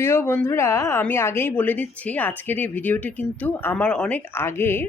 প্রিয় বন্ধুরা, আমি আগেই বলে দিচ্ছি, আজকের এই ভিডিওটি কিন্তু আমার অনেক আগের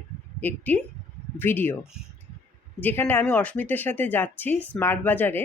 একটি ভিডিও। যেখানে আমি অস্মিতের সাথে যাচ্ছি স্মার্ট বাজারে।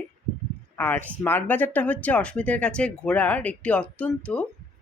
আর স্মার্ট বাজারটা হচ্ছে অস্মিতের কাছে ঘোরার একটি অত্যন্ত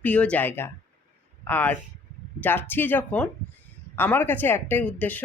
প্রিয় জায়গা। আর যাচ্ছি যখন, আমার কাছে একটাই উদ্দেশ্য,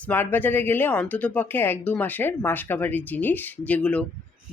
স্মার্ট বাজারে গেলে অন্ততপক্ষে এক দু মাসের মাস কাভারির জিনিস, যেগুলো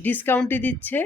ডিসকাউন্টে দিচ্ছে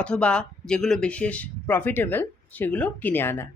অথবা যেগুলো বিশেষ প্রফিটেবল সেগুলো কিনে আনা।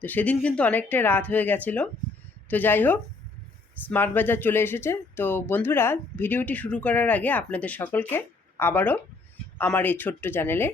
তো সেদিন কিন্তু অনেকটা রাত হয়ে গেছিল। তো যাই হোক স্মার্ট বাজার চলে এসেছে। তো বন্ধুরা, ভিডিওটি শুরু করার আগে আপনাদের সকলকে আবারও আমার এই ছোট্ট চ্যানেলে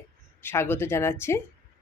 স্বাগত জানাচ্ছি।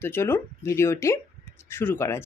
তো চলুন, ভিডিওটি শুরু করা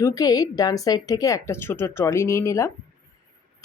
ঢুকেই ডান সাইড থেকে একটা ছোট ট্রলি নিয়ে নিলাম।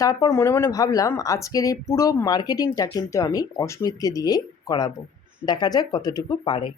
তারপর মনে মনে ভাবলাম, আজকের এই পুরো মার্কেটিংটা কিন্তু আমি অস্মিতকে দিয়েই করাবো। দেখা যাক কতটুকু পারে।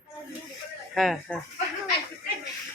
হ্যাঁ হ্যাঁ।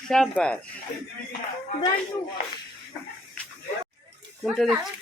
সাবাস কোনটা দেখছি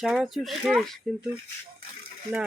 চানাচুর শেষ, কিন্তু না।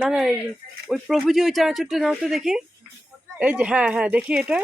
না না ওই প্রভুজি ওই চানাচুরটা নাও তো দেখি। এই যে হ্যাঁ হ্যাঁ দেখি এটা।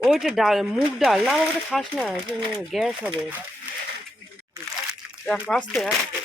ওইটা ডাল মুগ ডাল। না আমার ওটা খাস না গ্যাস হবে। রাখ, আস্তে আস্তে।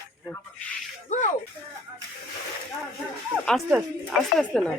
আস্তে আস্তে আস্তে আস্তে না।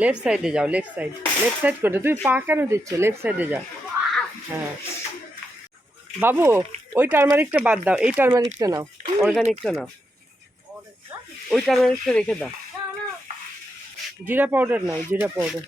লেফট সাইডে যাও লেফট সাইড লেফট সাইড করে তুমি পা কেন দিচ্ছ? লেফট সাইডে যাও হ্যাঁ। বাবু ওই টার্মারিকটা বাদ দাও। এই টার্মারিকটা নাও। অর্গানিকটা নাও। ওই টার্মারিকটা রেখে দাও। জিরা পাউডার নাও জিরা পাউডার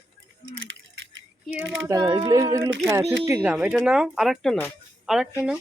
এগুলো হ্যাঁ ফিফটি গ্রাম এটা নাও আর একটা নাও। আর একটা নাও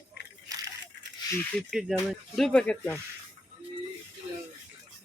ফিফটি গ্রামের দুই প্যাকেট নাও।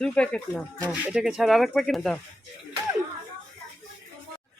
দুই প্যাকেট নাও হ্যাঁ এটাকে ছাড় আর এক প্যাকেট দাও।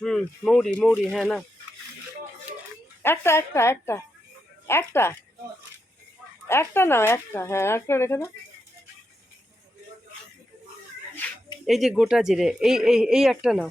হুম, মৌরি মৌরি হ্যাঁ না একটা একটা একটা একটা। একটা নাও, একটা হ্যাঁ একটা রেখে দাও। এই যে গোটা জিরে এই এই এই একটা নাও।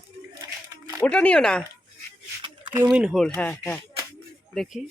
ওটা নিও না। কিউমিন হোল হ্যাঁ হ্যাঁ। দেখি।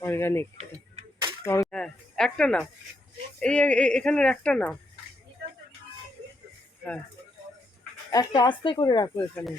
অর্গানিক হ্যাঁ একটা নাও। এই এখানের একটা নাও। হ্যাঁ। একটা আস্তে করে রাখো এখানে।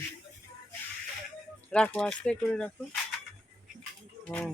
রাখো আস্তে করে রাখো। হ্যাঁ।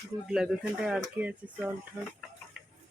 গুড লাগ এখানটায় আর কি আছে সল্ট হল্ট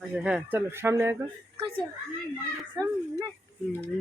আচ্ছা হ্যাঁ চলো সামনে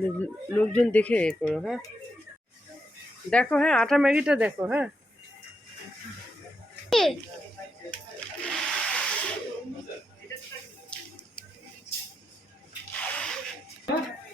লো- লোকজন দেখে এ করো হ্যাঁ। দেখো হ্যাঁ আটা ম্যাগিটা দেখো হ্যাঁ।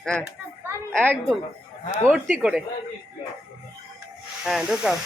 হ্যাঁ একদম ভর্তি করে। হ্যাঁ ঢোকাও।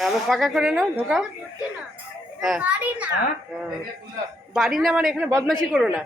আবার ফাঁকা করে নাও ঢোকাও। হ্যাঁ। হ্যাঁ। বাড়ি না মানে এখানে বদমাশি করো না।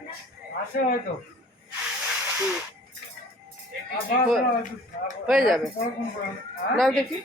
হয়ে- হয়ে যাবে। নাও দেখি।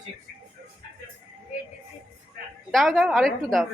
দাও দাও আরেকটু দাও।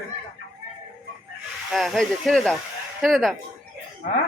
হ্যাঁ হয়ে যায় ছেড়ে দাও ছেড়ে দাও। হ্যাঁ?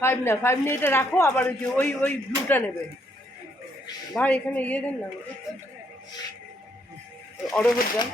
ফাইভ না ফাইভ নিয়ে এটা রাখো আবার ওই যে ওই ওই ব্লুটা নেবে। ভাই এখানে ইয়ে দেন না। অরহর দেন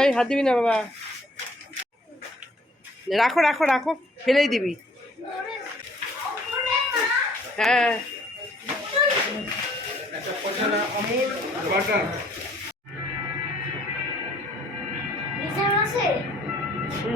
এই হাত দিবি না বাবা। রাখো রাখো রাখো ফেলেই দিবি। হ্যাঁ।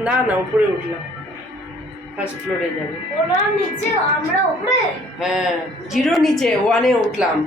না না উপরে উঠলাম। ফার্স্ট ফ্লোরে যাবে। ওরা নিচে আমরা উপরে? হ্যাঁ জিরো নিচে ওয়ানে উঠলাম।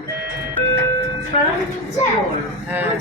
হ্যাঁ।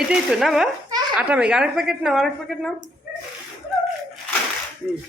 এটাই তো না বা আটা মেঘ আরেক প্যাকেট নাও আরেক প্যাকেট নাও।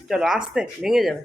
চলো আস্তে ভেঙে যাবে।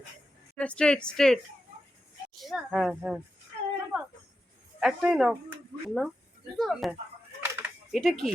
স্ট্রেট স্ট্রেট হ্যাঁ হ্যাঁ। একটাই নাও। নাও। হ্যাঁ। এটা কি?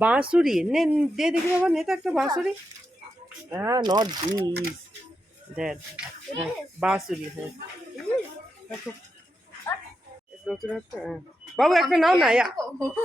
বাঁশুরি। নে দে দেখি বাবা নে তো একটা বাঁশুরি। হ্যাঁ নট দিস দ্যাট হ্যাঁ বাঁশুরি হ্যাঁ। নতুন একটা হ্যাঁ। বাবু একটা নাও না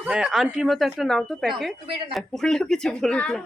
হ্যাঁ আন্টির মতো একটা নাও তো প্যাকেট পড়লেও কিছু বলবে না।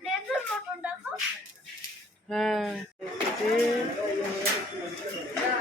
দেখো। হ্যাঁ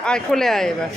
আয় কোলে আয় এবার।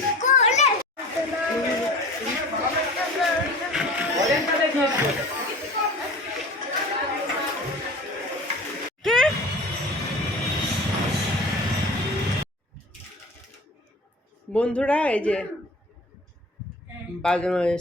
বন্ধুরা এই যে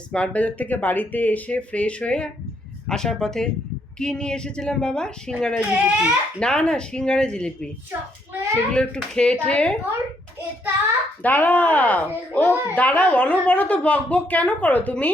স্মার্ট বাজার থেকে বাড়িতে এসে ফ্রেশ হয়ে আসার পথে কি নিয়ে এসেছিলাম বাবা? সিঙ্গারা জিলিপি। না না সিঙ্গারা জিলিপি। সেগুলো একটু খেয়ে খেয়ে দাঁড়াও। ও দাঁড়াও অনবরত বক বক কেন করো তুমি?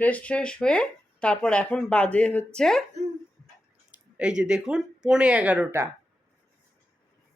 ফ্রেশ ফ্রেশ হয়ে তারপর এখন বাজে হচ্ছে এই যে দেখুন, পৌনে এগারোটা।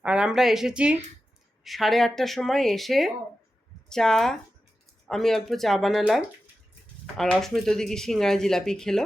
আর আমরা এসেছি সাড়ে আটটার সময় এসে চা, আমি অল্প চা বানালাম। আর অস্মিত দিকে সিঙ্গারা জিলাপি খেলো।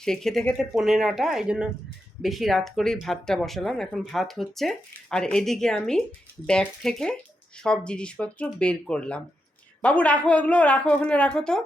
সে খেতে খেতে পনেরো নটা, এই জন্য বেশি রাত করেই ভাতটা বসালাম। এখন ভাত হচ্ছে। আর এদিকে আমি ব্যাগ থেকে সব জিনিসপত্র বের করলাম। বাবু, রাখো ওগুলো, রাখো ওখানে, রাখো তো।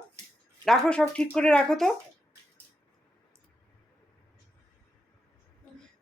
রাখো সব ঠিক করে রাখো তো।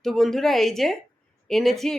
তো বন্ধুরা এই যে এনেছি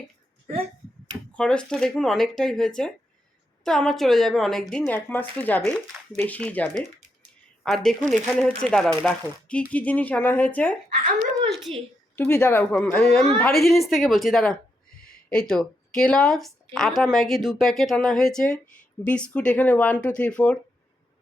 খরচ তো দেখুন অনেকটাই হয়েছে। তো আমার চলে যাবে অনেক দিন এক মাস তো যাবেই বেশিই যাবে। আর দেখুন এখানে হচ্ছে দাঁড়াও রাখো কি কি জিনিস আনা হয়েছে? আমি বলছি। তুমি দাঁড়াও আমি আমি ভারী জিনিস থেকে বলছি দাঁড়াও। এই তো কেলগস আটা ম্যাগি দু প্যাকেট আনা হয়েছে বিস্কুট এখানে ওয়ান টু থ্রি ফোর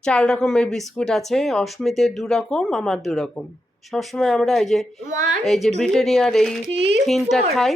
চার রকমের বিস্কুট আছে অস্মিতের দু রকম আমার দু রকম সবসময় আমরা এই যে এই যে ব্রিটেনিয়ার এই থিনটা খাই।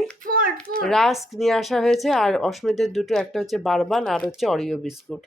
রাস্ক নিয়ে আসা হয়েছে আর অস্মিতের দুটো একটা হচ্ছে বারবান আর হচ্ছে অরিও বিস্কুট।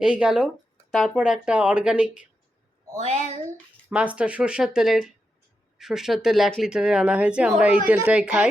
এই গেল। তারপর একটা অর্গানিক। অয়েল মাস্টার সর্ষের তেলের সর্ষের তেল এক লিটারের আনা হয়েছে আমরা এই তেলটাই খাই।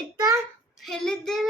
এটা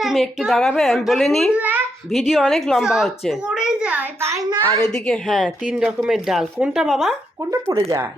তুমি একটু দাঁড়াবে আমি বলে নিই ভিডিও অনেক লম্বা হচ্ছে। না? আর এদিকে হ্যাঁ তিন রকমের ডাল। কোনটা বাবা? কোনটা পড়ে যায়?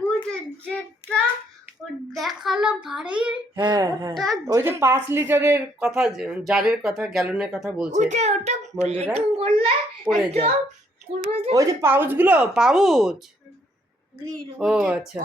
দেখাল ভারী হ্যাঁ হ্যাঁ। ওই যে পাঁচ লিটারের কথা জারের কথা গ্যালনের কথা বলছে। বন্ধুরা, পড়ে যায়। ওই যে পাউচগুলো পাউচ? ও, আচ্ছা।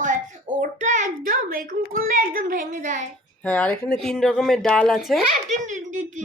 ওটা একদম এরকম করলে একদম ভেঙে যায়। হ্যাঁ আর এখানে তিন রকমের ডাল আছে। হ্যাঁ।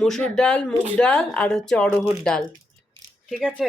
মুসুর ডাল মুগ ডাল আর হচ্ছে অড়হর ডাল। ঠিক আছে?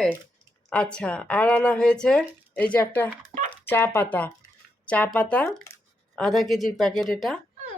আচ্ছা আর আনা হয়েছে এই যে একটা চা পাতা। চা পাতা আধা কেজির প্যাকেট এটা।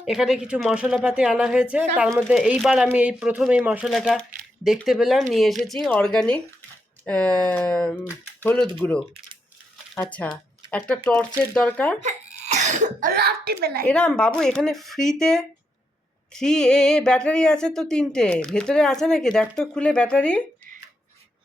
এখানে কিছু মশলাপাতি আনা হয়েছে। তার মধ্যে এইবার আমি এই প্রথম এই মশলাটা দেখতে পেলাম নিয়ে এসেছি অর্গানিক হলুদ গুঁড়ো। আচ্ছা একটা টর্চের দরকার। এরাম বাবু এখানে ফ্রিতে থ্রি এ ব্যাটারি আছে তো তিনটে। ভেতরে আছে নাকি? দেখ তো খুলে ব্যাটারি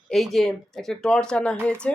এই যে একটা টর্চ আনা হয়েছে।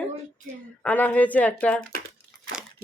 আনা হয়েছে একটা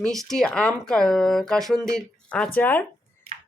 মিষ্টি আম কাসুন্দির আচার।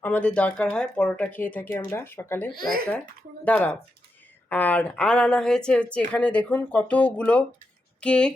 আমাদের দরকার হয়, পরোটা খেয়ে থাকি আমরা সকালে প্রায়টা দাঁড়াও। আর আর আনা হয়েছে হচ্ছে এখানে দেখুন কতগুলো কেক।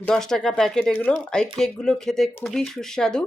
দশ টাকা প্যাকেট এগুলো। এই কেকগুলো খেতে খুবই সুস্বাদু।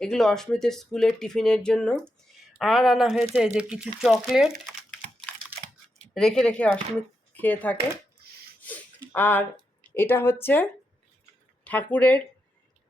এগুলো অস্মিতের স্কুলের টিফিনের জন্য। আর আনা হয়েছে এই যে কিছু চকলেট। রেখে রেখে অস্মিত খেয়ে থাকে। আর এটা হচ্ছে ঠাকুরের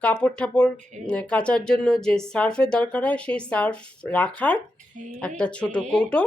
কাপড় ঠাপড় কাচার জন্য যে সার্ফের দরকার হয় সেই সার্ফ রাখার একটা ছোট কৌটো।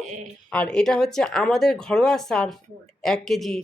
আর এটা হচ্ছে আমাদের ঘরোয়া সার্ফ। এক কেজি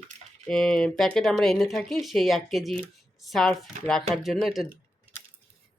প্যাকেট আমরা এনে থাকি সেই এক কেজি সার্ফ রাখার জন্য। এটা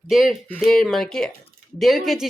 দেড় দেড় মানে কি দেড় কেজি।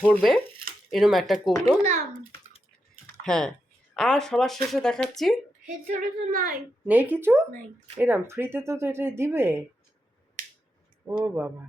ভরবে। এরকম একটা কৌটো। হ্যাঁ। আর সবার শেষে দেখাচ্ছি। নাই। কিছু? এরম ফ্রিতে তো তো এটাই দিবে? ও বাবা।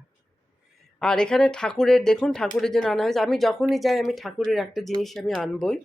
আর এখানে ঠাকুরের দেখুন ঠাকুরের জন্য আনা হয়েছে। আমি যখনই যাই আমি ঠাকুরের একটা জিনিস আমি আনবই।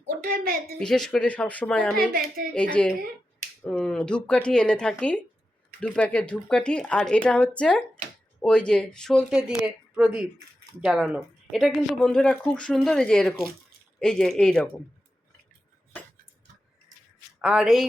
বিশেষ করে সব সময় আমি এই যে ধূপকাঠি এনে থাকি। দু প্যাকেট ধূপকাঠি। আর এটা হচ্ছে ওই যে সলতে দিয়ে প্রদীপ জ্বালানো। এটা কিন্তু বন্ধুরা খুব সুন্দর এই যে এরকম এই যে এই রকম। আর এই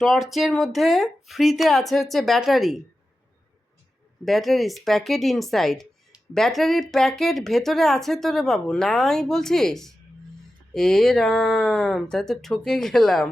টর্চের মধ্যে ফ্রিতে আছে হচ্ছে ব্যাটারি। Batteries packet inside. ব্যাটারির প্যাকেট ভেতরে আছে তো রে বাবু নাই বলছিস? এ রাম তা তো ঠকে গেলাম।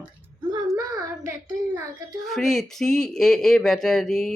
Free three A A battery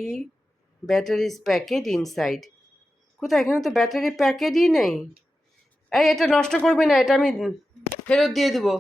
batteries packet inside. কোথায়? এখানে তো ব্যাটারি প্যাকেটই নেই। এই এটা নষ্ট করবি না এটা আমি ফেরত দিয়ে দেবো।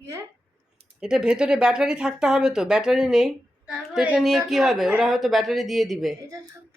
ইয়ে? এটা ভেতরে ব্যাটারি থাকতে হবে তো ব্যাটারি নেই। তো এটা নিয়ে কি হবে? ওরা হয়তো ব্যাটারি দিয়ে দিবে।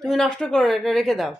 তুমি নষ্ট করো না এটা রেখে দাও।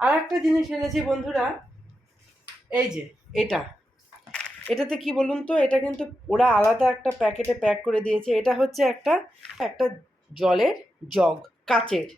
আর একটা জিনিস এনেছি বন্ধুরা এই যে এটা। এটাতে কি বলুন তো এটা কিন্তু ওরা আলাদা একটা প্যাকেটে প্যাক করে দিয়েছে। এটা হচ্ছে একটা একটা জলের জগ কাচের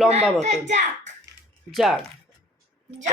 লম্বা মতন যাক।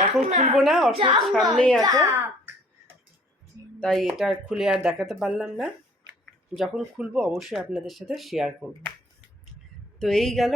এখন খুলবো না, না, সামনেই আছে। তাই এটা খুলে আর দেখাতে পারলাম না। যখন খুলবো অবশ্যই আপনাদের সাথে শেয়ার করব। তো এই গেল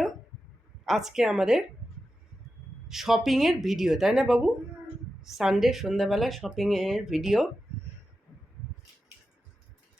আজকে আমাদের শপিংয়ের ভিডিও তাই না বাবু? সানডে সন্ধ্যাবেলা শপিংয়ের ভিডিও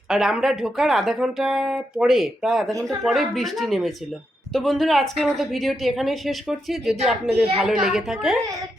আর আমরা ঢোকার আধা ঘণ্টা পরে প্রায় আধা ঘণ্টা পরে বৃষ্টি নেমেছিল। তো বন্ধুরা, আজকের মতো ভিডিওটি এখানেই শেষ করছি। যদি আপনাদের ভালো লেগে থাকে,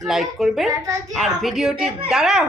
লাইক করবেন। আর ভিডিওটি দাঁড়াও,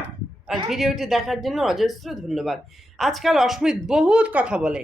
আর ভিডিওটি দেখার জন্য অজস্র ধন্যবাদ। আজকাল অস্মিত বহুত কথা বলে।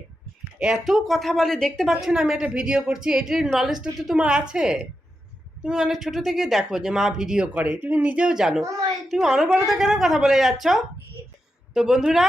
এত কথা বলে, দেখতে পাচ্ছ না আমি একটা ভিডিও করছি। এটির নলেজটা তো তোমার আছে। তুমি অনেক ছোট থেকে দেখো যে মা ভিডিও করে। তুমি নিজেও জানো। তুমি অনবরত কেন কথা বলে যাচ্ছ? তো বন্ধুরা,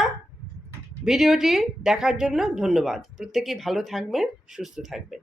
ভিডিওটি দেখার জন্য ধন্যবাদ। প্রত্যেকেই ভালো থাকবেন, সুস্থ থাকবেন।